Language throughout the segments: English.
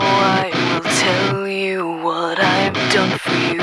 I will tell you what I've done for you.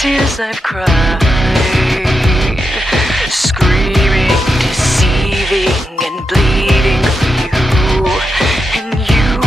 Tears I've cried, screaming, deceiving, and bleeding for you, and you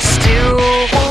still won't.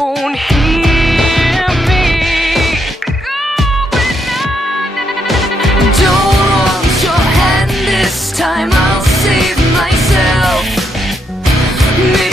me.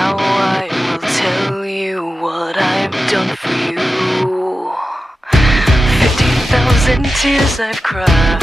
Now I will tell you what I've done for you. Fifty thousand tears I've cried,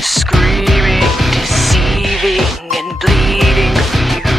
screaming, deceiving, and bleeding for you,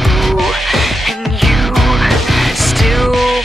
and you still.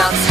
Love.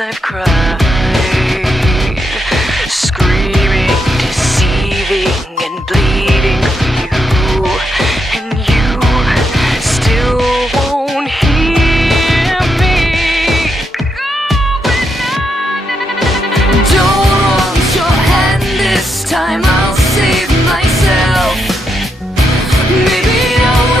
I've cried, screaming, deceiving, and bleeding for you.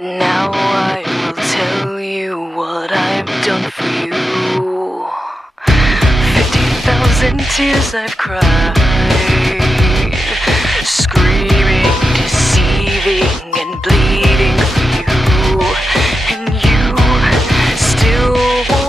Now I will tell you what I've done for you. Fifty thousand tears I've cried, screaming, deceiving, and bleeding for you, and you still won't.